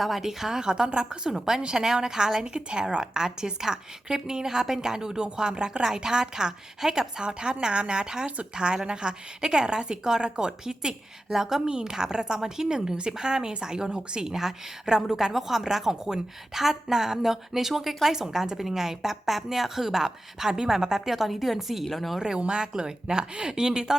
สวัสดีค่ะ ขอต้อนรับเข้าสู่หนูเปิ้ลชาแนลนะคะ และนี่คือ Tarot Artist ค่ะ คลิปนี้นะคะ เป็นการดูดวงความรักรายธาตุค่ะ ให้กับชาวธาตุน้ำนะธาตุสุดท้ายแล้วนะคะ ได้แก่ราศีกรกฎพิจิก แล้วก็มีนค่ะ ประจำวันที่ 1-15 เมษายน 64 นะคะ เรามาดูกันว่าความรักของคุณธาตุน้ำเนอะในช่วงใกล้ๆสงการจะเป็นยังไง แป๊บๆเนี่ยคือแบบผ่านปีใหม่มาแป๊บเดียวตอนนี้เดือน 4 แล้วเนอะเร็วมากเลยนะคะยินดีต้อ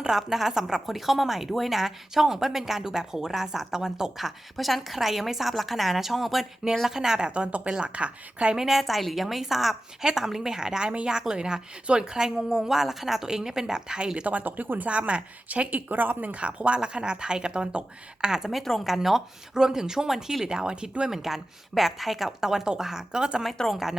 นรับนะคะสำหรับคนที่เข้ามาใหม่ด้วยนะ ช่องของเปิ้ลเป็นการดูแบบโหราศาสตร์ตะวันตกค่ะเพราะฉะนั้นใครยังไม่ทราบลัคนานะช่องของเปิ้ลเน้นลัคนาแบบตะวันตกเป็นหลักค่ะ ใครไม่แน่ใจหรือยังไม่ทราบ ให้ตามลิงก์ไปหาได้ไม่ยากเลยนะคะ ส่วนใครงงๆว่าลัคนาตัวเองเนี่ยเป็นแบบไทยหรือตะวันตกที่คุณทราบมาเช็คอีกรอบหนึ่งค่ะ เพราะว่าลัคนาไทยกับตะวันตกอาจจะไม่ตรงกันเนาะรวมถึงช่วงวันที่หรือดาวอาทิตย์ด้วยเหมือนกัน แบบไทยกับตะวันตกอะค่ะก็จะไม่ตรงกันเ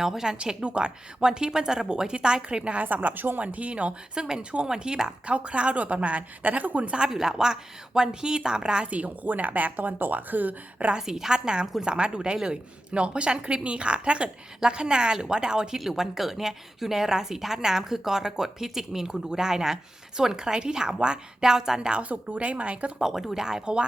นาะเพราะฉะนั้นเช็คดูก่อน วันที่เปิ้ลจะระบุไว้ที่ใต้คลิปนะคะสำหรับช่วงวันที่เนาะซึ่งเป็นช่วงวันที่แบบคร่าวๆโดยประมาณ แต่ถ้าคุณทราบอยู่แล้วว่า วันที่ตามราศีของคุณอะแบบตะวันตกอะคือ ราศีธาตุน้ำคุณุณสามารถดูได้เลยเนาะเพราะฉะนั้นคลิปนี้ค่ะ ถ้าเกิดลัคนาหรือว่าดาวอาทิตย์หรือวันเกิดเนี่ยอยู่ในราศีธาตุน้ำคือกรกฎพิจิกมีนคุณดูได้นะ ส่วนใครที่ถามว่าดาวจันทร์ดาวศุกร์ดูได้ไหมก็ต้องบอกว่าดูได้ เพราะว่า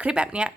คลิปแบบเนี้ย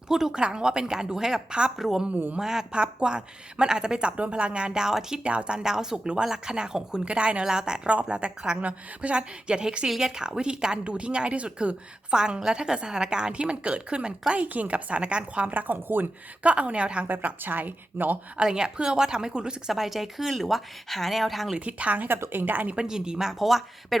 พูดทุกครั้งว่าเป็นการดูให้กับภาพรวมหมู่มากภาพกว้าง มันอาจจะไปจับโดนพลังงานดาวอาทิตย์ดาวจันทร์ดาวศุกร์หรือว่าลัคนาของคุณก็ได้เนะแล้วแต่รอบแล้วแต่ครั้งเนาะเพราะฉะนั้นอย่าเทคซีเรียสค่ะ วิธีการดูที่ง่ายที่สุดคือ ฟังแล้วถ้าเกิดสถานการณ์ที่มันเกิดขึ้นมันใกล้เคียงกับสถานการณ์ความรักของคุณ ก็เอาแนวทางไปปรับใช้เนาะอะไรเงี้ยเพื่อว่าทำให้คุณรู้สึกสบายใจขึ้น หรือว่าหาแนวทางหรือทิศทางให้กับตัวเองได้อันนี้เป็นยินดีมาก เพราะว่าเป็น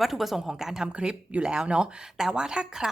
วัตถุประสงค์ของการทำคลิปอยู่แล้วเนาะแต่ว่าถ้าใคร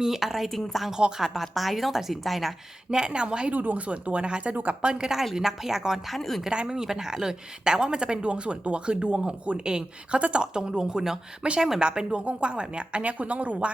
มีอะไรจริงจังคอขาดบาดตายที่ต้องตัดสินใจนะแนะนำว่าให้ดูดวงส่วนตัวนะคะ จะดูกับเปิ้ลก็ได้หรือนักพยากรณ์ท่านอื่นก็ได้ไม่มีปัญหาเลย แต่ว่ามันจะเป็นดวงส่วนตัวคือดวงของคุณเอง เขาจะเจาะจงดวงคุณเนาะไม่ใช่เหมือนแบบเป็นดวงกว้างๆแบบเนี้ยอันนี้คุณต้องรู้ว่า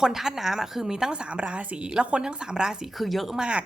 คนธาตุน้ำอะคือมีตั้ง3ราศีแล้วคนทั้ง3ราศีคือเยอะมาก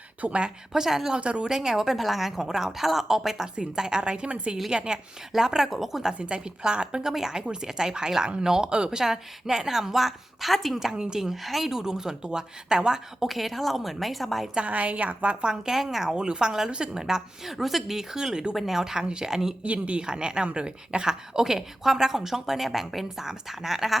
ถูกไหมเพราะฉะนั้นเราจะรู้ได้ไงว่าเป็นพลังงานของเรา ถ้าเราเอาไปตัดสินใจอะไรที่มันซีเรียสเนี่ยแล้วปรากฏว่าคุณตัดสินใจผิดพลาด มันก็ไม่อยากให้คุณเสียใจภายหลังเนาะเออเพราะฉะนั้นแนะนำว่าถ้าจริงจังจริง ๆ ให้ดูดวงส่วนตัว แต่ว่าโอเค ถ้าเราเหมือนไม่สบายใจ อยากฟังแก้เหงา หรือฟังแล้วรู้สึกเหมือนแบบรู้สึกดีขึ้นหรือดูเป็นแนวทางเฉยๆอันนี้ยินดีค่ะแนะนำเลยนะคะโอเค ความรักของช่องเปิ้ลเนี่ยแบ่งเป็น 3 สถานะนะคะ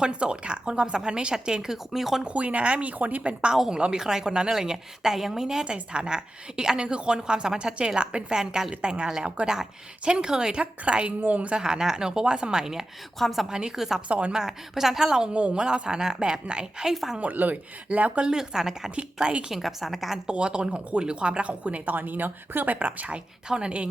คนโสดค่ะ คนความสัมพันธ์ไม่ชัดเจนคือมีคนคุยนะ มีคนที่เป็นเป้าของเรา มีใครคนนั้นอะไรเงี้ยแต่ยังไม่แน่ใจสถานะ อีกอันหนึงคือคนความสัมพันธ์ชัดเจนละเป็นแฟนกันหรือแต่งงานแล้วก็ได้ เช่นเคยถ้าใครงงสถานะเนอะเพราะว่าสมัยเนี้ยความสัมพันธ์นี่คือซับซ้อนมาก เพราะฉะนั้นถ้าเรางงว่าเราสถานะแบบไหนให้ฟังหมดเลย แล้วก็เลือกสถานการณ์ที่ใกล้เคียงกับสถานการณ์ตัวตนของคุณ หรือความรักของคุณในตอนนี้เนอะเพื่อไปปรับใช้เท่านั้นเอง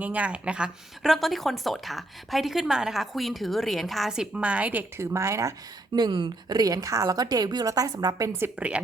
ง่าย ๆนะคะ เริ่มต้นที่คนโสดค่ะไพ่ที่ขึ้นมานะคะควีนถือเหรียญค่ะสิบไม้เด็กถือไม้นะหนึ่งเหรียญค่ะแล้วก็เดวิลแล้วใต้สำหรับเป็นสิบเหรียญ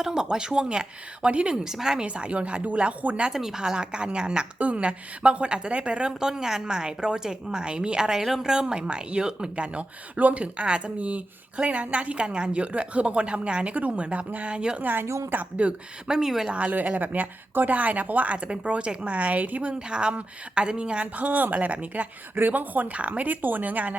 ก็ต้องบอกว่าช่วงเนี้ยวันที่1ถึง15เมษายนค่ะ ดูแล้วคุณน่าจะมีภาระการงานหนักอึ้งนะ บางคนอาจจะได้ไปเริ่มต้นงานใหม่โปรเจกต์ใหม่มีอะไรเริ่มเริ่มใหม่ๆ เยอะเหมือนกันเนาะรวมถึงอาจจะมีเขาเรียกนะหน้าที่การงานเยอะด้วย คือบางคนทำงานเนี่ยก็ดูเหมือนแบบงานเยอะงานยุ่งกับดึก ไม่มีเวลาเลยอะไรแบบเนี้ยก็ได้นะ เพราะว่าอาจจะเป็นโปรเจกต์ใหม่ที่เพิ่งทำอาจจะมีงานเพิ่มอะไรแบบนี้ก็ได้ หรือบางคนค่ะไม่ได้ตัวเนื้องานน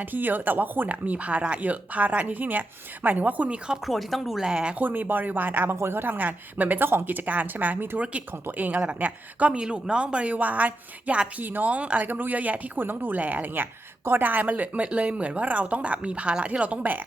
ะที่เยอะ แต่ว่าคุณอะมีภาระเยอะภาระในที่เนี้ยหมายถึงว่าคุณมีครอบครัวที่ต้องดูแล คุณมีบริวารอะบางคนเขาทำงานเหมือนเป็นเจ้าของกิจการใช่ไหมมีธุรกิจของตัวเองอะไรแบบเนี้ยก็มีลูกน้องบริวารญาติพี่น้องอะไรก็ไม่รู้เยอะแยะที่คุณต้องดูแลอะไรเงี้ยก็ได้มันเลยเลยเหมือนว่าเราต้องแบบมีภาระที่เราต้องแบก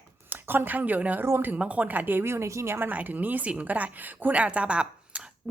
ค่อนข้างเยอะนะรวมถึงบางคนค่ะเดวิลในที่นี้มันหมายถึงหนี้สินก็ได้ คุณอาจจะแบบ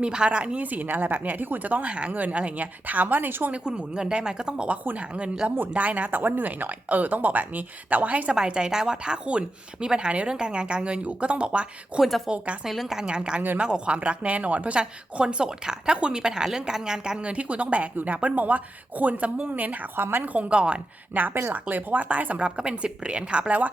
มีภาระหนี้สินอะไรแบบเนี้ยที่คุณจะต้องหาเงินอะไรเงี้ยถามว่าในช่วงนี้คุณหมุนเงินได้ไหมก็ต้องบอกว่าคุณหาเงินแล้วหมุนได้นะ แต่ว่าเหนื่อยหน่อยเออต้องบอกแบบนี้ แต่ว่าให้สบายใจได้ว่าถ้าคุณมีปัญหาในเรื่องการงานการเงินอยู่ ก็ต้องบอกว่าคุณจะโฟกัสในเรื่องการงานการเงินมากกว่าความรักแน่นอน เพราะฉะนั้นคนโสดค่ะ ถ้าคุณมีปัญหาเรื่องการงานการเงินที่คุณต้องแบกอยู่นะเปิ้ลมองว่าคุณจะมุ่งเน้นหาความมั่นคงก่อนนะเป็นหลักเลยเพราะว่าใต้สำรับก็เป็น10เหรียญค่ะแปลว่า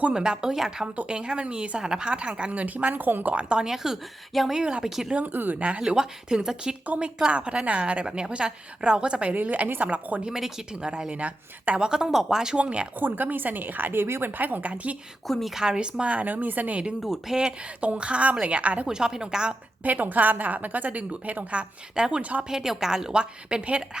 คุณเหมือนแบบเอออยากทำตัวเองให้มันมีสถานภาพทางการเงินที่มั่นคงก่อนตอนนี้คือ ยังไม่มีเวลาไปคิดเรื่องอื่นนะหรือว่าถึงจะคิดก็ไม่กล้าพัฒนาอะไรแบบนี้เพราะฉะนั้นเราก็จะไปเรื่อยๆอันนี้สำหรับคนที่ไม่ได้คิดถึงอะไรเลยนะ แต่ว่าก็ต้องบอกว่าช่วงเนี้ยคุณก็มีเสน่ห์ค่ะเดวิลเป็นไพ่ของการที่คุณมีคาริสมาเนอะมีเสน่ห์ดึงดูดเพศตรงข้ามอะไรเงี้ยอะถ้าคุณชอบเพศตรงข้ามเพศตรงข้ามนะคะมันก็จะดึงดูดเพศตรงข้ามแต่ถ้าคุณชอบเพศเดียวกัน หรือว่าเป็นเพศท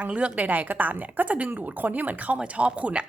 างเลือกใด ๆ ก็ตามเนี่ยก็จะดึงดูดคนที่เหมือนเข้ามาชอบคุณอะ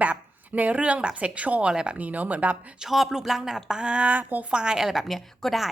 แบบในเรื่องแบบเซ็กชวลอะไรแบบนี้เนอะเหมือนแบบชอบรูปร่างหน้าตาโปรไฟล์อะไรแบบเนี้ยก็ได้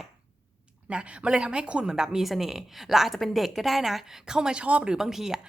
นะมันเลยทำให้คุณเหมือนแบบมีเสน่ห์แล้วอาจจะเป็นเด็กก็ได้นะ เข้ามาชอบหรือบางทีอะ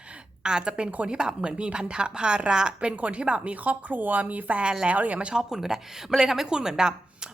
อาจจะเป็นคนที่แบบเหมือนมีพันธะภาระ เป็นคนที่แบบมีครอบครัวมีแฟนแล้วอะไรเงี้ยมาชอบคุณก็ได้ มันเลยทำให้คุณเหมือนแบบ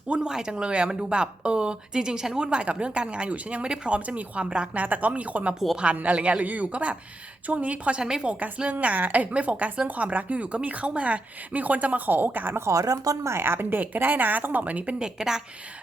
วุ่นวายจังเลยอะมันดูแบบเออจริงๆ ฉันวุ่นวายกับเรื่องการงานอยู่ ฉันยังไม่ได้พร้อมจะมีความรักนะ แต่ก็มีคนมาผัวพันอะไรเงี้ยหรืออยู่ๆก็แบบช่วงนี้พอฉันไม่โฟกัสเรื่องงานเอ้ยไม่โฟกัสเรื่องความรักอยู่ๆก็มีเข้ามา มีคนจะมาขอโอกาสมาขอเริ่มต้นใหม่อะเป็นเด็กก็ได้นะ ต้องบอกแบบนี้เป็นเด็กก็ได้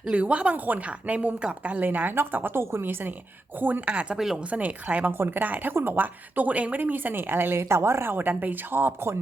หรือว่าบางคนค่ะ ในมุมกลับกันเลยนะ นอกจากว่าตัวคุณมีเสน่ห์คุณอาจจะไปหลงเสน่ห์ใครบางคนก็ได้ ถ้าคุณบอกว่าตัวคุณเองไม่ได้มีเสน่ห์อะไรเลย แต่ว่าเราดันไปชอบคน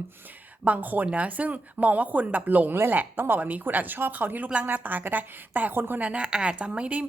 บางคนนะ ซึ่งมองว่าคุณแบบหลงเลยแหละ ต้องบอกแบบนี้คุณอาจจะชอบเขาที่รูปร่างหน้าตาก็ได้ แต่คนคนนั้นนะอาจจะไม่ได้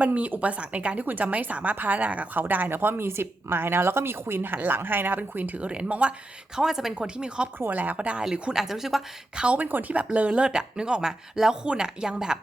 มันมีอุปสรรคในการที่คุณจะไม่สามารถพัฒนากับเขาได้เนะเพราะมีสิบไม้นะแล้วก็มีควีนหันหลังให้นะเป็นควีนถือเหรียญมองว่าเขาอาจจะเป็นคนที่มีครอบครัวแล้วก็ได้ หรือคุณอาจจะรู้สึกว่าเขาเป็นคนที่แบบเลอเลิศอะนึกออกมาแล้วคุณอะยังแบบ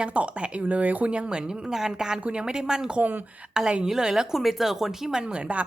ยังตาะแตะอยู่เลย คุณยังเหมือนงานการ คุณยังไม่ได้มั่นคงอะไรอย่างนี้เลย แล้วคุณไปเจอคนที่มันเหมือนแบบ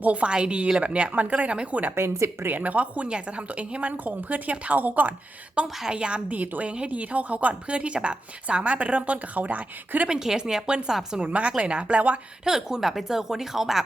โปรไฟล์ดีอะไรแบบเนี้ยมันก็เลยทำให้คุณอะเป็นสิบเหรียญหมายความว่าคุณอยากจะทำตัวเองให้มั่นคง เพื่อเทียบเท่าเขาก่อน ต้องพยายามดีตัวเองให้ดีเท่าเขาก่อนเพื่อที่จะแบบสามารถไปเริ่มต้นกับเขาได้ คือถ้าเป็นเคสเนี้ยเปิ้ลสนับสนุนมากเลยนะ แปลว่าถ้าเกิดคุณแบบไปเจอคนที่เขาแบบ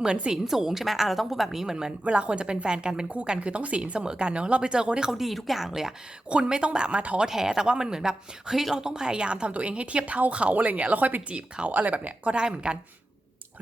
เหมือนศีลสูงใช่ไหมอะเราต้องพูดแบบนี้เหมือนเหมือนเวลาคนจะเป็นแฟนกันเป็นคู่กันคือต้องศีลเสมอกันเนาะเราไปเจอคนที่เขาดีทุกอย่างเลยอะคุณไม่ต้องแบบมาท้อแท้แต่ว่ามันเหมือนแบบเฮ้ยเราต้องพยายามทำตัวเองให้เทียบเท่าเขาอะไรเงี้ยแล้วค่อยไปจีบเขาอะไรแบบเนี้ยก็ได้เหมือนกัน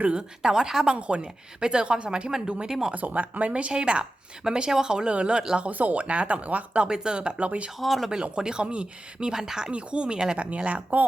หรือแต่ว่าถ้าบางคนเนี่ยไปเจอความสัมพันธ์ที่มันดูไม่ได้เหมาะสมอะมันไม่ใช่แบบ มันไม่ใช่ว่าเขาเลอเลิศแล้วเขาโสดนะ แต่หมายว่าเราไปเจอแบบเราไปชอบเราไปหลงคนที่เขามีมีพันธะมีคู่มีอะไรแบบนี้แล้ว ก็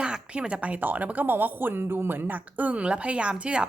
ยากที่มันจะไปต่อนะมันก็มองว่าคุณดูเหมือนหนักอึ้งและพยายามที่แบบ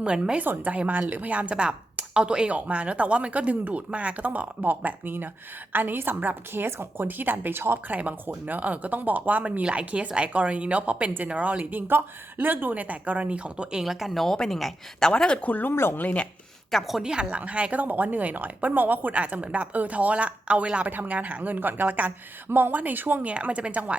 เหมือนไม่สนใจมันหรือพยายามจะแบบ เอาตัวเองออกมาเนอะแต่ว่ามันก็ดึงดูดมากก็ต้องบอกบอกแบบนี้เนอะอันนี้สำหรับเคสของคนที่ดันไปชอบใครบางคนเนอะเออก็ต้องบอกว่ามันมีหลายเคสหลายกรณีเนอะเพราะเป็น general reading ก็เลือกดูในแต่กรณีของตัวเองแล้วกันเนอะว่าเป็นยังไง แต่ว่าถ้าเกิดคุณลุ่มหลงเลยเนี่ยกับคนที่หันหลังให้ก็ต้องบอกว่าเหนื่อยหน่อยเปิ้ลมองว่าคุณอาจจะเหมือนแบบเออท้อละเอาเวลาไปทำงานหาเงินก่อนก็แล้วกัน มองว่าในช่วงเนี้ยมันจะเป็นจังหวะ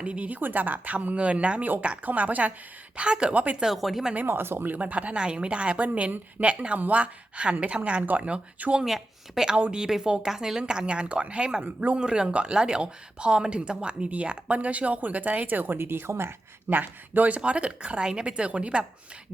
ดีๆที่คุณจะแบบทำเงินนะมีโอกาสเข้ามาเพราะฉะนั้น ถ้าเกิดว่าไปเจอคนที่มันไม่เหมาะสมหรือมันพัฒนายังไม่ได้เปิ้ลเน้นแนะนำว่าหันไปทำงานก่อนเนาะช่วงเนี้ยไปเอาดีไปโฟกัสในเรื่องการงานก่อนให้มันรุ่งเรืองก่อนแล้วเดี๋ยว พอมันถึงจังหวะดีๆเปิ้ลก็เชื่อว่าคุณก็จะได้เจอคนดีๆเข้ามานะโดยเฉพาะถ้าเกิดใครเนี่ยไปเจอคนที่แบบ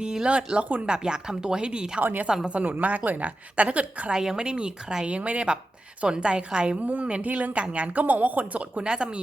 ดีเลิศแล้วคุณแบบอยากทำตัวให้ดีเท่าอันเนี้ยสนับสนุนมากเลยนะแต่ถ้าเกิดใครยังไม่ได้มีใครยังไม่ได้แบบ สนใจใครมุ่งเน้นที่เรื่องการงาน ก็มองว่าคนโสดคุณน่าจะมี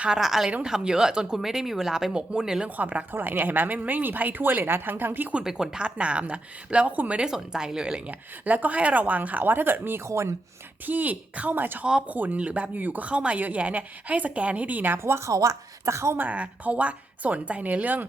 ภาระอะไรต้องทำเยอะ จนคุณไม่ได้มีเวลาไปหมกมุ่นในเรื่องความรักเท่าไหร่เนี่ยเห็นไหมไม่ไม่มีไพ่ถ้วยเลยนะทั้งทั้งที่คุณเป็นคนธาตุน้ำนะแปลว่าคุณไม่ได้สนใจเลยอะไรเงี้ยแล้วก็ให้ระวังค่ะว่าถ้าเกิดมีคนที่เข้ามาชอบคุณหรือแบบอยู่ๆก็เข้ามาเยอะแยะเนี่ยให้สแกนให้ดีนะ เพราะว่าเขาอะจะเข้ามา เพราะว่าสนใจในเรื่อง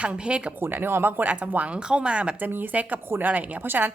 ทางเพศกับคุณอะนึกออกบางคนอาจจะหวังเข้ามาแบบจะมีเซ็กกับคุณอะไรอย่างเงี้ยเพราะฉะนั้น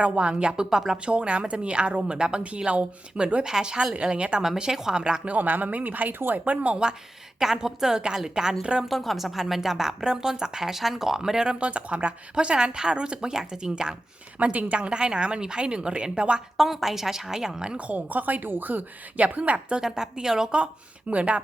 ระวังอย่าปึบปับรับโชคนะ มันจะมีอารมณ์เหมือนแบบบางทีเราเหมือนด้วยแพชชั่นหรืออะไรเงี้ยแต่มันไม่ใช่ความรักนึกออกมามันไม่มีไพ่ถ้วย เปิ้ลมองว่าการพบเจอกันหรือการเริ่มต้นความสัมพันธ์มันจะแบบเริ่มต้นจากแพชชั่นก่อนไม่ได้เริ่มต้นจากความรัก เพราะฉะนั้นถ้ารู้สึกว่าอยากจะจริงจังมันจริงจังได้นะ มันมีไพ่หนึ่งเหรียญแปลว่าต้องไปช้าๆอย่างมั่นคง ค่อยๆดูคือ อย่าเพิ่งแบบเจอกันแป๊บเดียวแล้วก็เหมือนแบบ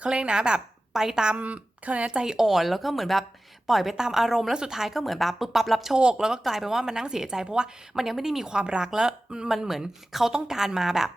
เขาเรียกนะแบบไปตามเขาเรียกใจอ่อนแล้วก็เหมือนแบบ ปล่อยไปตามอารมณ์แล้วสุดท้ายก็เหมือนแบบปึ๊บปั๊บรับโชค แล้วก็กลายเป็นว่ามันนั่งเสียใจ เพราะว่ามันยังไม่ได้มีความรักแล้วมันเหมือนเขาต้องการมาแบบ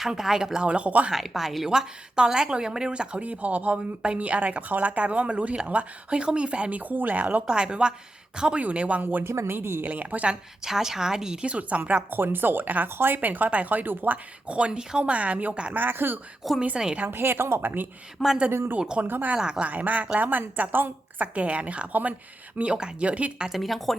ทางกายกับเราแล้วเขาก็หายไปหรือว่าตอนแรกเรายังไม่ได้รู้จักเขาดีพอพอไปมีอะไรกับเขาแล้วกลายเป็นว่ามันรู้ทีหลังว่าเฮ้ยเขามีแฟนมีคู่แล้ว แล้วกลายเป็นว่าเข้าไปอยู่ในวังวนที่มันไม่ดีอะไรเงี้ยเพราะฉะนั้นช้าช้าดีที่สุดสำหรับคนโสดนะคะ ค่อยเป็นค่อยไปค่อยดูเพราะว่าคนที่เข้ามามีโอกาสมากคือ คุณมีเสน่ห์ทางเพศต้องบอกแบบนี้ มันจะดึงดูดคนเข้ามาหลากหลายมาก แล้วมันจะต้อง สแกนนะคะเพราะมันมีโอกาสเยอะที่อาจจะมีทั้งคน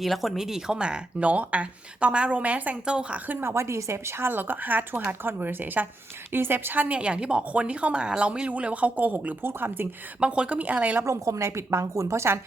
ดีและคนไม่ดีเข้ามาเนาะอะต่อมา romance angel ค่ะ ขึ้นมาว่า deception แล้วก็ heart to heart conversation deception เนี่ย อย่างที่บอกคนที่เข้ามา เราไม่รู้เลยว่าเขาโกหกหรือพูดความจริง บางคนก็มีอะไรรับลมคมในปิดบังคุณ เพราะฉะนั้น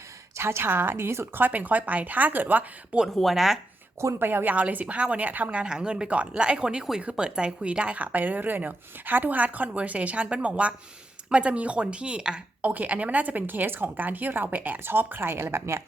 ช้าๆ ดีที่สุดค่อยเป็นค่อยไป ถ้าเกิดว่าปวดหัวนะคุณไปยาวๆเลย 15 วันนี้ทำงานหาเงินไปก่อน และไอ้คนที่คุยคือเปิดใจคุยได้ค่ะ ไปเรื่อยๆเนอะ heart to heart conversation เป็นมองว่า มันจะมีคนที่อะโอเค อันนี้มันน่าจะเป็นเคสของการที่เราไปแอบชอบใครอะไรแบบเนี้ย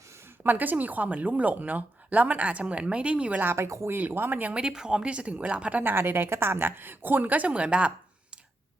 มันก็จะมีความเหมือนลุ่มหลงเนาะแล้วมันอาจจะเหมือนไม่ได้มีเวลาไปคุย หรือว่ามันยังไม่ได้พร้อมที่จะถึงเวลาพัฒนาใด ๆ ก็ตามนะ คุณก็จะเหมือนแบบ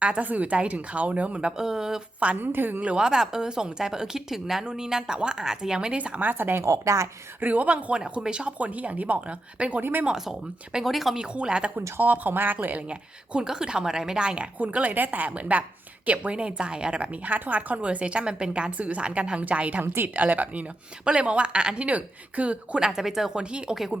อาจจะสื่อใจถึงเขาเนอะเหมือนแบบเออ ฝันถึงหรือว่าแบบเออส่งใจไปเออคิดถึงนะนู่นนี่นั่น แต่ว่าอาจจะยังไม่ได้สามารถแสดงออกได้ หรือว่าบางคนอะคุณไปชอบคนที่อย่างที่บอกเนอะเป็นคนที่ไม่เหมาะสม เป็นคนที่เขามีคู่แล้วแต่คุณชอบเขามากเลยอะไรเงี้ยคุณก็คือทำอะไรไม่ได้ไงคุณก็เลยได้แต่เหมือนแบบ เก็บไว้ในใจอะไรแบบนี้ heart to heart conversation มันเป็นการสื่อสารกันทางใจทางจิตอะไรแบบนี้เนอะก็เลยมองว่าอะอันที่หนึ่งคือคุณอาจจะไปเจอคนที่โอเค คุณ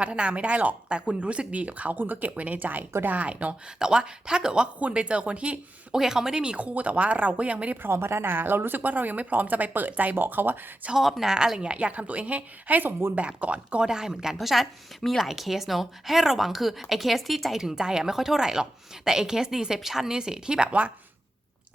พัฒนาไม่ได้หรอก แต่คุณรู้สึกดีกับเขาคุณก็เก็บไว้ในใจก็ได้เนาะแต่ว่าถ้าเกิดว่าคุณไปเจอคนที่โอเค เขาไม่ได้มีคู่แต่ว่าเราก็ยังไม่ได้พร้อมพัฒนา เรารู้สึกว่าเรายังไม่พร้อมจะไปเปิดใจบอกเขาว่าชอบนะอะไรเงี้ยอยากทำตัวเองให้ให้สมบูรณ์แบบก่อนก็ได้เหมือนกัน เพราะฉะนั้นมีหลายเคสเนาะให้ระวังคือไอ้เคสที่ใจถึงใจอะไม่ค่อยเท่าไหร่หรอกแต่ไอ้เคส deception นี่สิที่แบบว่า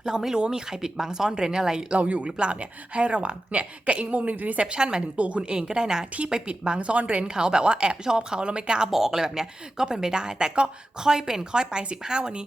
เราไม่รู้ว่ามีใครปิดบังซ่อนเร้นอะไรเราอยู่หรือเปล่าเนี่ยให้ระวังเนี่ยกับอีกมุมหนึ่ง deception หมายถึงตัวคุณเองก็ได้นะ ที่ไปปิดบังซ่อนเร้นเขาแบบว่าแอบชอบเขาแล้วไม่กล้าบอกอะไรแบบเนี้ยก็เป็นไปได้ แต่ก็ค่อยเป็นค่อยไป 15 วันนี้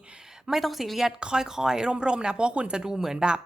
ไม่ต้องซีเรียสค่อยๆ ร่มๆนะเพราะว่าคุณจะดูเหมือนแบบ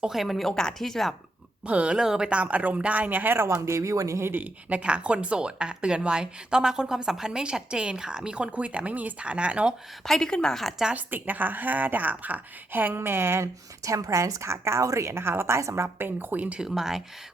โอเค มันมีโอกาสที่จะแบบ เผลอเลอไปตามอารมณ์ได้เนี่ยให้ระวังเดวิลวันนี้ให้ดีนะคะ คนโสดอะเตือนไว้ ต่อมาคนความสัมพันธ์ไม่ชัดเจนค่ะ มีคนคุยแต่ไม่มีสถานะเนาะไพ่ที่ขึ้นมาค่ะ justice นะคะ 5 ดาบค่ะ hangman temperance ค่ะ 9 เหรียญนะคะ แล้วใต้สำหรับเป็น queen ถือไม้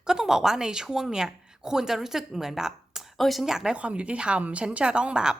ก็ต้องบอกว่าในช่วงเนี้ยคุณจะรู้สึกเหมือนแบบ เออฉันอยากได้ความยุติธรรม ฉันจะต้องแบบ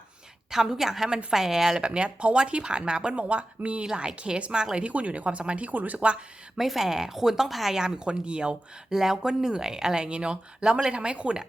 ทำทุกอย่างให้มันแฟร์อะไรแบบเนี้ย เพราะว่าที่ผ่านมาเปิ้ลมองว่ามีหลายเคสมากเลยที่คุณอยู่ในความสัมพันธ์ที่คุณรู้สึกว่าไม่แฟร์คุณต้องพยายามอยู่คนเดียว แล้วก็เหนื่อยอะไรอย่างเงี้ยเนาะแล้วมันเลยทำให้คุณอะ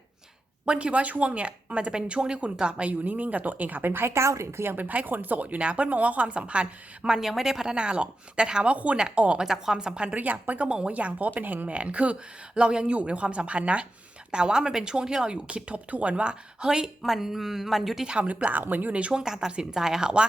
เปิ้ลคิดว่าช่วงเนี้ยมันจะเป็นช่วงที่คุณกลับมาอยู่นิ่งๆกับตัวเองค่ะเป็นไพ่เก้าเหรียญคือยังเป็นไพ่คนโสดอยู่นะ เปิ้ลมองว่าความสัมพันธ์มันยังไม่ได้พัฒนาหรอก แต่ถามว่าคุณอะออกมาจากความสัมพันธ์หรือยังเปิ้ลก็มองว่ายังเพราะว่าเป็นแฮงแมนคือ เรายังอยู่ในความสัมพันธ์นะ แต่ว่ามันเป็นช่วงที่เราอยู่คิดทบทวนว่า เฮ้ยมันมันยุติธรรมหรือเปล่า เหมือนอยู่ในช่วงการตัดสินใจอะค่ะว่า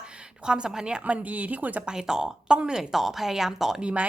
ความสัมพันธ์เนี้ยมันดีที่คุณจะไปต่อ ต้องเหนื่อยต่อพยายามต่อดีไหม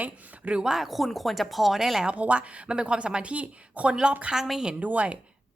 หรือว่าคุณควรจะพอได้แล้ว เพราะว่ามันเป็นความสัมพันธ์ที่คนรอบข้างไม่เห็นด้วย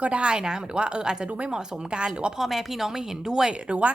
ก็ได้นะหมายถึงว่าเอออาจจะดูไม่เหมาะสมกันหรือว่าพ่อแม่พี่น้องไม่เห็นด้วย หรือว่า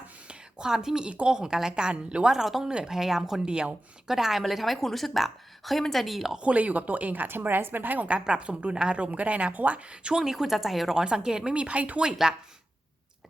ความที่มีอีโก้ของกันและกัน หรือว่าเราต้องเหนื่อยพยายามคนเดียว ก็ได้มันเลยทำให้คุณรู้สึกแบบเฮ้ยมันจะดีหรอคุณเลยอยู่กับตัวเองค่ะ temperance เป็นไพ่ของการปรับสมดุลอารมณ์ก็ได้นะ เพราะว่าช่วงนี้คุณจะใจร้อนสังเกตไม่มีไพ่ถ้วยอีกละ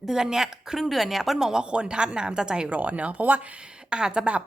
เดือนเนี้ยครึ่งเดือนเนี้ยเปิ้ลมองว่าคนธาตุน้ำจะใจร้อนเนอะเพราะว่าอาจจะแบบ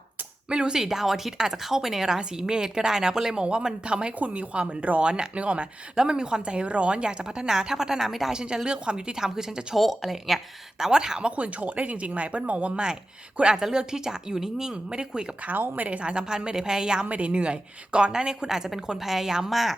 ไม่รู้สิดาวอาทิตย์อาจจะเข้าไปในราศีเมษก็ได้นะเปิ้ลเลยมองว่ามันทำให้คุณมีความเหมือนร้อนอะนึกออกไหมแล้วมันมีความใจร้อนอยากจะพัฒนาถ้าพัฒนาไม่ได้ฉันจะเลือกความยุติธรรมคือฉันจะโชะอะไรอย่างเงี้ยแต่ว่าถามว่าคุณโชะได้จริงๆไหมเปิ้ลมองว่าไม่คุณอาจจะเลือกที่จะอยู่นิ่งๆ ไม่ได้คุยกับเขาไม่ได้สารสัมพันธ์ไม่ได้พยายามไม่ได้เหนื่อย ก่อนหน้านี้คุณอาจจะเป็นคนพยายามมาก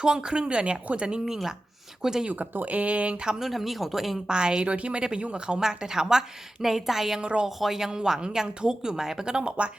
ช่วงครึ่งเดือนเนี้ยคุณจะนิ่งๆละ คุณจะอยู่กับตัวเองทำนู่นทำนี่ของตัวเองไป โดยที่ไม่ได้ไปยุ่งกับเขามาก แต่ถามว่าในใจยังรอคอยยังหวังยังทุกข์อยู่ไหมมันก็ต้องบอกว่า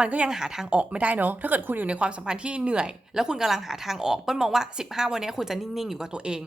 มันก็ยังหาทางออกไม่ได้เนอะถ้าเกิดคุณอยู่ในความสัมพันธ์ที่เหนื่อย แล้วคุณกำลังหาทางออก เปิ้ลมองว่า 15 วันนี้คุณจะนิ่ง ๆ อยู่กับตัวเอง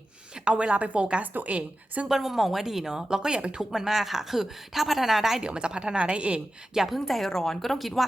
เอาเวลาไปโฟกัสตัวเอง ซึ่งเปิ้ลมองว่าดีเนอะเราก็อย่าไปทุกข์มันมากค่ะ คือ ถ้าพัฒนาได้เดี๋ยวมันจะพัฒนาได้เอง อย่าเพิ่งใจร้อน ก็ต้องคิดว่า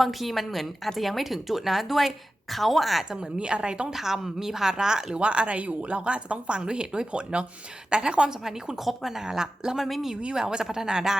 บางทีมันเหมือนอาจจะยังไม่ถึงจุดนะ ด้วย เขาอาจจะเหมือนมีอะไรต้องทำมีภาระหรือว่าอะไรอยู่ เราก็อาจจะต้องฟังด้วยเหตุด้วยผลเนาะแต่ถ้าความสัมพันธ์นี้คุณคบมานานละแล้วมันไม่มีวี่แววว่าจะพัฒนาได้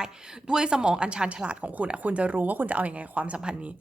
ด้วยสมองอันชานฉลาดของคุณอะคุณจะรู้ว่าคุณจะเอาอยัางไงความสัมพันธ์นี้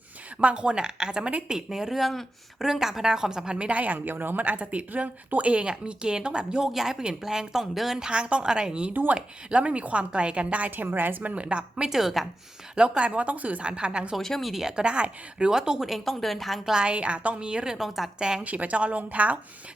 บางคนอะอาจจะไม่ได้ติดในเรื่องเรื่องการพัฒนาความสัมพันธ์ไม่ได้อย่างเดียวเนาะมันอาจจะติดเรื่องตัวเองอะมีเกณฑ์ต้องแบบโยกย้ายเปลี่ยนแปลงต้องเดินทางต้องอะไรอย่างนี้ด้วย แล้วมันมีความไกลกันได้ temperance มันเหมือนแบบไม่เจอกัน แล้วกลายเป็นว่าต้องสื่อสารผ่านทางโซเชียลมีเดียก็ได้ หรือว่าตัวคุณเองต้องเดินทางไกลอะต้องมีเรื่องต้องจัดแจงฉีดประจอลงเท้า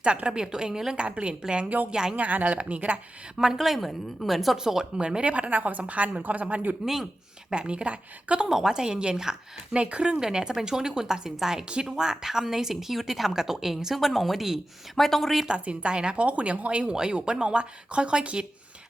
จัดระเบียบตัวเองในเรื่องการเปลี่ยนแปลงโยกย้ายงานอะไรแบบนี้ก็ได้ มันก็เลยเหมือนเหมือนสดๆเหมือนไม่ได้พัฒนาความสัมพันธ์เหมือนความสัมพันธ์หยุดนิ่ง แบบนี้ก็ได้ ก็ต้องบอกว่าใจเย็นๆค่ะ ในครึ่งเดือนนี้จะเป็นช่วงที่คุณตัดสินใจ คิดว่าทำในสิ่งที่ยุติธรรมกับตัวเอง ซึ่งเปิ้ลมองว่าดี ไม่ต้องรีบตัดสินใจนะ เพราะว่าคุณยังห้อยหัวอยู่เปิ้ลมองว่าค่อยๆคิด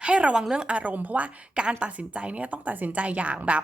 ให้ระวังเรื่องอารมณ์ เพราะว่าการตัดสินใจเนี่ยต้องตัดสินใจอย่างแบบ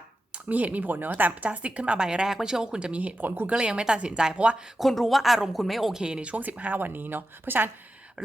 มีเหตุมีผลเนอะแต่จัสติกขึ้นมาใบแรกไม่เชื่อว่าคุณจะมีเหตุผลคุณก็เลยยังไม่ตัดสินใจ เพราะว่าคุณรู้ว่าอารมณ์คุณไม่โอเคในช่วง 15 วันนี้เนาะเพราะฉะนั้น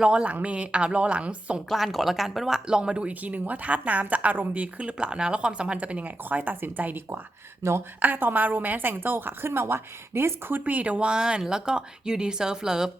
รอหลังเมอ่ารอหลังสงกรานก่อนละกันเป็นว่าลองมาดูอีกทีนึงว่าธาตุน้ำจะอารมณ์ดีขึ้นหรือเปล่านะ แล้วความสัมพันธ์จะเป็นยังไง ค่อยตัดสินใจดีกว่า เนาะอะต่อมา romance angel ค่ะ ขึ้นมาว่า this could be the one แล้วก็ you deserve love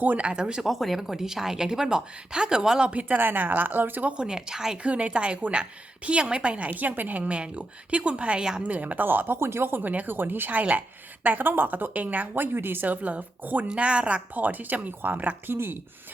คุณอาจจะรู้สึกว่าคนนี้เป็นคนที่ใช่ อย่างที่เปิ้ลบอก ถ้าเกิดว่าเราพิจารณาละ เรารู้สึกว่าคนเนี้ยใช่ คือในใจคุณอะที่ยังไม่ไปไหนที่ยังเป็นแฮงแมนอยู่ ที่คุณพยายามเหนื่อยมาตลอด เพราะคุณคิดว่าคนคนนี้คือคนที่ใช่แหละ แต่ก็ต้องบอกกับตัวเองนะว่า you deserve love คุณน่ารักพอที่จะมีความรักที่ดี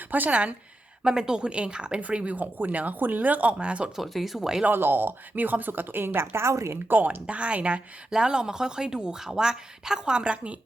เพราะฉะนั้นมันเป็นตัวคุณเองค่ะ เป็นฟรีวิวของคุณนะ คุณเลือกออกมาสดสดๆสวยๆหล่อๆ มีความสุขกับตัวเองแบบก้าวเหรียญก่อนได้นะ แล้วเรามาค่อยๆดูค่ะว่า ถ้าความรักนี้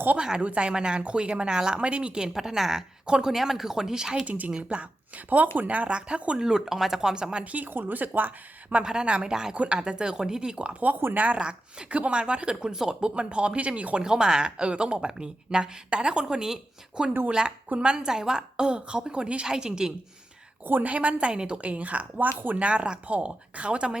คบหาดูใจมานานคุยกันมานานละไม่ได้มีเกณฑ์พัฒนา คนคนนี้มันคือคนที่ใช่จริง ๆ หรือเปล่า เพราะว่าคุณน่ารักถ้าคุณหลุดออกมาจากความสัมพันธ์ที่คุณรู้สึกว่ามันพัฒนาไม่ได้ คุณอาจจะเจอคนที่ดีกว่า เพราะว่าคุณน่ารัก คือประมาณว่าถ้าเกิดคุณโสดปุ๊บมันพร้อมที่จะมีคนเข้ามาเออต้องบอกแบบนี้นะแต่ถ้าคนคนนี้คุณดูแลคุณมั่นใจว่า เออ เขาเป็นคนที่ใช่จริง ๆ คุณให้มั่นใจในตัวเองค่ะ ว่าคุณน่ารักพอเขาจะไม่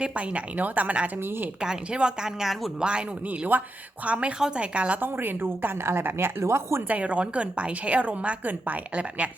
ได้ไปไหนเนาะแต่มันอาจจะมีเหตุการณ์อย่างเช่นว่าการงานวุ่นวายหนูนนี่หรือว่าความไม่เข้าใจกันแล้วต้องเรียนรู้กันอะไรแบบเนี้ยหรือว่าคุณใจร้อนเกินไปใช้อารมณ์มากเกินไปอะไรแบบเนี้ย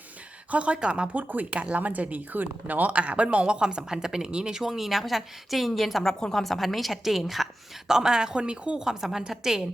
ค่อยๆ กลับมาพูดคุยกันแล้วมันจะดีขึ้นเนาะ อ่าเบิ้ลมองว่าความสัมพันธ์จะเป็นอย่างนี้ในช่วงนี้นะ เพราะฉะนั้นใจะเย็นๆสำหรับคนความสัมพันธ์ไม่ชัดเจนค่ะ ต่อมาคนมีคู่ความสัมพันธ์ชัดเจน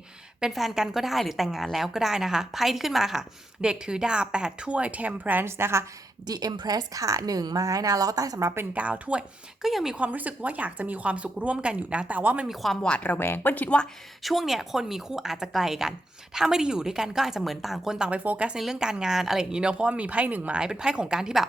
เป็นแฟนกันก็ได้หรือแต่งงานแล้วก็ได้นะคะไพ่ที่ขึ้นมาค่ะ เด็กถือดาบ8ถ้วย temperance นะคะ the empress ค่ะ 1 ไม้นะแล้วใต้สำหรับเป็น 9 ถ้วย ก็ยังมีความรู้สึกว่าอยากจะมีความสุขร่วมกันอยู่นะ แต่ว่ามันมีความหวาดระแวงเปิ้ลคิดว่าช่วงเนี้ยคนมีคู่อาจจะไกลกัน ถ้าไม่ได้อยู่ด้วยกันก็อาจจะเหมือนต่างคนต่างไปโฟกัสในเรื่องการงานอะไรอย่างนี้เนาะเพราะว่ามีไพ่หนึ่งไม้เป็นไพ่ของการที่แบบ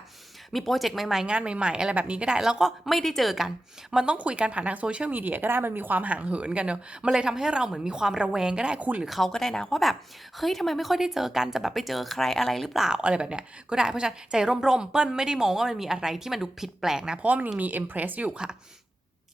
มีโปรเจกต์ใหม่ๆ งานใหม่ๆ อะไรแบบนี้ก็ได้ แล้วก็ไม่ได้เจอกัน มันต้องคุยกันผ่านทางโซเชียลมีเดียก็ได้มันมีความห่างเหินกันเนอะมันเลยทำให้เราเหมือนมีความระแวงก็ได้คุณหรือเขาก็ได้นะว่าแบบเฮ้ยทำไมไม่ค่อยได้เจอกันจะแบบไปเจอใครอะไรหรือเปล่าอะไรแบบเนี้ยก็ได้เพราะฉะนั้นใจร่มๆเปิ้ลไม่ได้มองว่ามันมีอะไรที่มันดูผิดแปลกนะ เพราะว่ามันยังมี Empress อยู่ค่ะ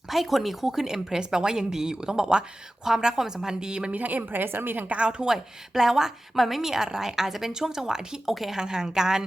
ไพ่คนมีคู่ขึ้น Empress แปลว่ายังดีอยู่ ต้องบอกว่าความรักความสัมพันธ์ดี มันมีทั้ง Empress แล้วมีทั้ง9ถ้วย แปลว่ามันไม่มีอะไรอาจจะเป็นช่วงจังหวะที่โอเคห่างๆกัน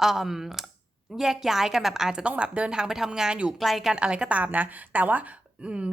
เอิ่ม แยกย้ายกันแบบอาจจะต้องแบบเดินทางไปทำงานอยู่ไกลกันอะไรก็ตามนะ แต่ว่า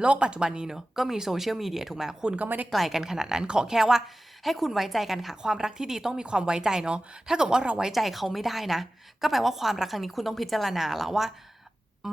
โลกปัจจุบันนี้เนอะก็มีโซเชียลมีเดียถูกไหมคุณก็ไม่ได้ไกลกันขนาดนั้น ขอแค่ว่าให้คุณไว้ใจกันค่ะ ความรักที่ดีต้องมีความไว้ใจเนาะถ้าเกิดว่าเราไว้ใจเขาไม่ได้นะ ก็แปลว่าความรักครั้งนี้คุณต้องพิจารณาแล้วว่า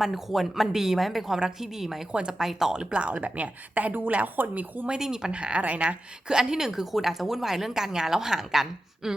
มันควรมันดีไหมมันเป็นความรักที่ดีไหมควรจะไปต่อหรือเปล่าอะไรแบบเนี้ยแต่ดูแล้วคนมีคู่ไม่ได้มีปัญหาอะไรนะ คืออันที่หนึ่งคือคุณอาจจะวุ่นวายเรื่องการงานแล้วห่างกัน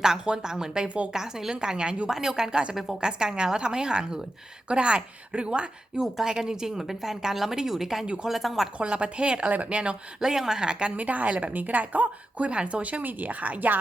ต่างคนต่างเหมือนไปโฟกัสในเรื่องการงานอยู่บ้านเดียวกันก็อาจจะไปโฟกัสการงานแล้วทำให้ห่างเหินก็ได้ หรือว่าอยู่ไกลกันจริงๆเหมือนเป็นแฟนกันแล้วไม่ได้อยู่ด้วยกันอยู่คนละจังหวัดคนละประเทศอะไรแบบเนี้ยเนาะแล้วยังมาหากันไม่ได้อะไรแบบนี้ก็ได้ก็คุยผ่านโซเชียลมีเดียค่ะอย่า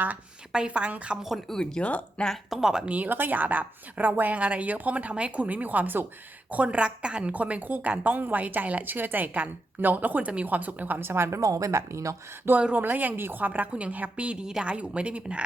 ไปฟังคำคนอื่นเยอะนะต้องบอกแบบนี้แล้วก็อย่าแบบระแวงอะไรเยอะเพราะมันทำให้คุณไม่มีความสุขคนรักกัน คนเป็นคู่กันต้องไว้ใจและเชื่อใจกันเนาะแล้วคุณจะมีความสุขในความสัมพันธ์เป็นมองว่าเป็นแบบนี้เนาะโดยรวมแล้วยังดีความรักคุณยังแฮปปี้ดีด้าอยู่ไม่ได้มีปัญหา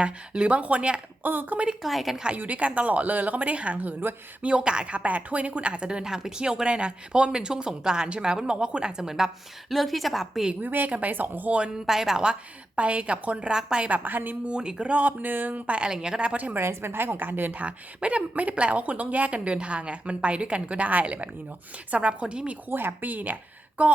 นะหรือบางคนเนี่ยเออก็ไม่ได้ไกลกันค่ะอยู่ด้วยกันตลอดเลย แล้วก็ไม่ได้ห่างเหินด้วยมีโอกาสค่ะแปดถ้วยนี่คุณอาจจะเดินทางไปเที่ยวก็ได้นะ เพราะมันเป็นช่วงสงกรานใช่ไหมมันมองว่าคุณอาจจะเหมือนแบบเลือกที่จะแบบปีกวิเวกกันไปสองคนไปแบบว่า ไปกับคนรักไปแบบฮันนีมูนอีกรอบนึงไปอะไรเงี้ยก็ได้เพราะเทมเ r อร์เป็นไพ่ของการเดินทางไม่ได้ไม่ได้แปลว่าคุณต้องแยกกันเดินทางไงมันไปด้วยกันก็ได้อะไรแบบนี้เนาะสำหรับคนที่มีคู่แฮปปี้เนี่ย ก็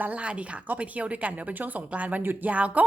ล้านลาดีค่ะ ก็ไปเที่ยวด้วยกันเนอะเป็นช่วงสงกรานต์วันหยุดยาวก็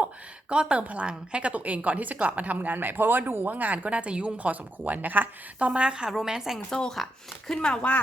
ก็เติมพลังให้กับตัวเองก่อนที่จะกลับมาทำงานใหม่ เพราะว่าดูว่างานก็น่าจะยุ่งพอสมควรนะคะ ต่อมาค่ะ romance angel ค่ะ ขึ้นมาว่า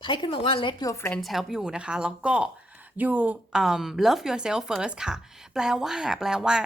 ไพ่ขึ้นมาว่า let your friends help you นะคะ แล้วก็ you um, love yourself first ค่ะ แปลว่า แปลว่า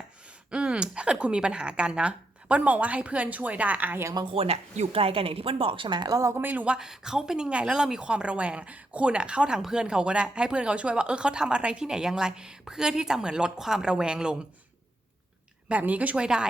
อืม ถ้าเกิดคุณมีปัญหากันนะ ปิ้ลมองว่าให้เพื่อนช่วยได้อะอย่างบางคนอะอยู่ไกลกันอย่างที่เปิ้ลบอกใช่ไหมแล้วเราก็ไม่รู้ว่าเขาเป็นยังไงแล้วเรามีความระแวง คุณอะเข้าทางเพื่อนเขาก็ได้ให้เพื่อนเขาช่วยว่าเออเขาทำอะไรที่ไหนอย่างไร เพื่อที่จะเหมือนลดความระแวงลง แบบนี้ก็ช่วยได้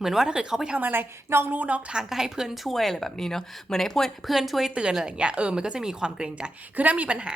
เหมือนว่าถ้าเกิดเขาไปทำอะไรนอกลู่นอกทางก็ให้เพื่อนช่วยอะไรแบบนี้เนาะเหมือนให้เพื่อนเพื่อนช่วยเตือนอะไรอย่างเงี้ยเออมันก็จะมีความเกรงใจ คือถ้ามีปัญหา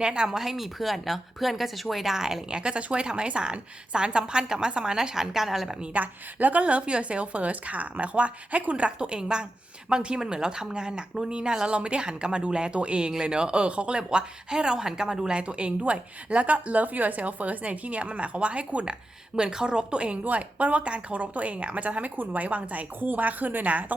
แนะนำว่าให้มีเพื่อนเนาะเพื่อนก็จะช่วยได้อะไรเงี้ยก็จะช่วยทำให้สารสารสัมพันธ์กับมาสมานฉันกันอะไรแบบนี้ได้ แล้วก็ love yourself first ค่ะหมายความว่าให้คุณรักตัวเองบ้าง บางทีมันเหมือนเราทำงานหนักนู่นนี่นั่นแล้วเราไม่ได้หันกลับมาดูแลตัวเองเลยเนอะเออเขาก็เลยบอกว่าให้เราหันกลับมาดูแลตัวเองด้วย แล้วก็ love yourself first ในที่เนี้ยมันหมายความว่าให้คุณอะเหมือนเคารพตัวเองด้วยเปิ้ลว่าการเคารพตัวเองอะมันจะทำใให้คุณไว้วางใจคู่มากขึ้นด้วยนะ ต้อ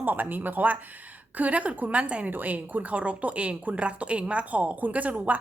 งบอกแบบนี้หมายความว่า คือถ้าเกิดคุณมั่นใจในตัวเอง คุณเคารพตัวเอง คุณรักตัวเองมากพอ คุณก็จะรู้ว่า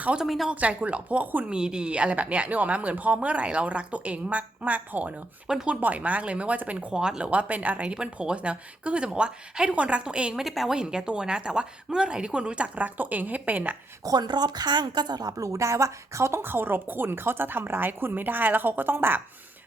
เขาจะไม่นอกใจคุณหรอกเพราะว่าคุณมีดีอะไรแบบเนี้ยนึกออกไหมเหมือนพอเมื่อไหร่เรารักตัวเองมากมากพอเนอะเปิ้ลพูดบ่อยมากเลยไม่ว่าจะเป็นควอตหรือว่าเป็นอะไรที่เปิ้ลโพสต์นะก็คือจะบอกว่าให้ทุกคนรักตัวเองไม่ได้แปลว่าเห็นแก่ตัวนะ แต่ว่าเมื่อไหร่ที่คุณรู้จักรักตัวเองให้เป็นอะ คนรอบข้างก็จะรับรู้ได้ว่า เขาต้องเคารพคุณเขาจะทำร้ายคุณไม่ได้แล้วเขาก็ต้องแบบ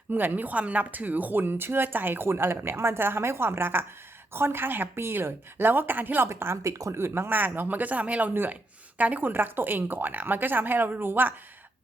เหมือนมีความนับถือคุณเชื่อใจคุณอะไรแบบเนี้ยมันจะทำให้ความรักอะค่อนข้างแฮปปี้เลย แล้วก็การที่เราไปตามติดคนอื่นมากๆเนาะมันก็จะทำให้เราเหนื่อย การที่คุณรักตัวเองก่อนอะมันก็จะทำให้เรารู้ว่า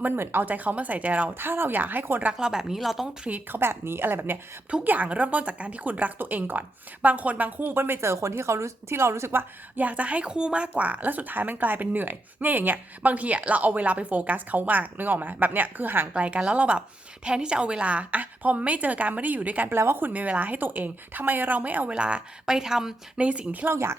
มันเหมือนเอาใจเขามาใส่ใจเรา ถ้าเราอยากให้คนรักเราแบบนี้ เราต้อง treat เขาแบบนี้อะไรแบบเนี้ย ทุกอย่างเริ่มต้นจากการที่คุณรักตัวเองก่อน บางคนบางคู่เปิ้ลไปเจอคนที่เขารู้ที่เรารู้สึกว่าอยากจะให้คู่มากกว่า แล้วสุดท้ายมันกลายเป็นเหนื่อย เนี่ยอย่างเงี้ย บางทีอะเราเอาเวลาไปโฟกัสเขามากนึกออกไหมแบบเนี้ยคือห่างไกลกันแล้วเราแบบ แทนที่จะเอาเวลาอะพอไม่เจอกันไม่ได้อยู่ด้วยกันแปลว่าคุณมีเวลาให้ตัวเองทำไมเราไม่เอาเวลาไปทำในสิ่งที่เราอยาก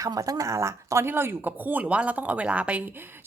ทำมาตั้งนานละตอนที่เราอยู่กับคู่หรือว่าเราต้องเอาเวลาไป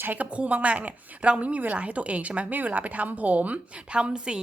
ใช้กับคู่มากๆเนี่ย เราไม่มีเวลาให้ตัวเองใช่ไหมไม่มีเวลาไปทำผมทำสี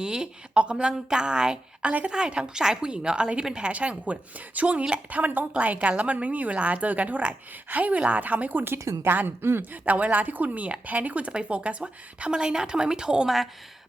ออกกำลังกาย อะไรก็ได้ทั้งผู้ชายผู้หญิงเนาะอะไรที่เป็นแพชชั่นของคุณ ช่วงนี้แหละถ้ามันต้องไกลกัน แล้วมันไม่มีเวลาเจอกันเท่าไหร่ ให้เวลาทำให้คุณคิดถึงกัน อืมแต่เวลาที่คุณมีอะแทนที่คุณจะไปโฟกัสว่าทำอะไรนะทำไมไม่โทรมา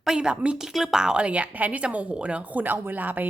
ไปแบบมีกิ๊กหรือเปล่าอะไรเงี้ยแทนที่จะโมโหเนอะคุณเอาเวลาไป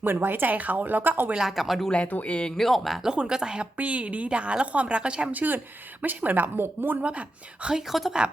เหมือนไว้ใจเขาแล้วก็เอาเวลากลับมาดูแลตัวเองนึกออกมาแล้วคุณก็จะแฮปปี้ดีดาแล้วความรักก็แช่มชื่น ไม่ใช่เหมือนแบบหมกมุ่นว่าแบบเฮ้ยเขาจะแบบ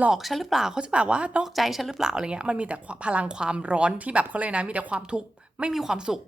หลอกฉันหรือเปล่า เขาจะแบบว่านอกใจฉันหรือเปล่าอะไรเงี้ย มันมีแต่พลังความร้อนที่แบบเขาเลยนะ มีแต่ความทุกข์ ไม่มีความสุข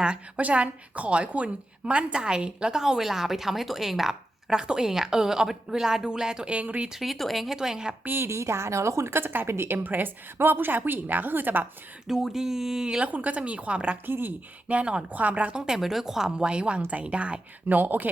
นะ เพราะฉะนั้นขอให้คุณมั่นใจแล้วก็เอาเวลาไปทำให้ตัวเองแบบ รักตัวเองอะ่ะเออเอาเวลาดูแลตัวเองรีทรีตตัวเองให้ตัวเองแฮปปี้ดีดาเนอะแล้วคุณก็จะกลายเป็น the empress ไม่ว่าผู้ชายผู้หญิงนะก็คือจะแบบดูดี แล้วคุณก็จะมีความรักที่ดี แน่นอนความรักต้องเต็มไปด้วยความไว้วางใจได้เนอะโอเค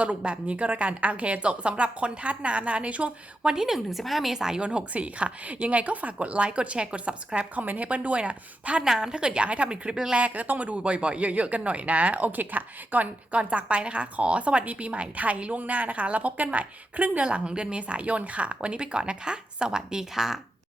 สรุปแบบนี้ก็แล้วกันโอเคจบสำหรับคนธาตุน้ำนะในช่วงวันที่ 1-15 เมษายน 64 ค่ะ ยังไงก็ฝากกดไลค์กดแชร์กด subscribe คอมเมนต์ให้เปิ้ลด้วยนะธาตุน้ำถ้าเกิดอยากให้ทำเป็นคลิปแรกๆก็ต้องมาดูบ่อยๆ เยอะๆกันหน่อยนะโอเคค่ะ ก่อนก่อนจากไปนะคะ ขอสวัสดีปีใหม่ไทยล่วงหน้านะคะแล้วพบกันใหม่ครึ่งเดือนหลังของเดือนเมษายนค่ะ วันนี้ไปก่อนนะคะ สวัสดีค่ะ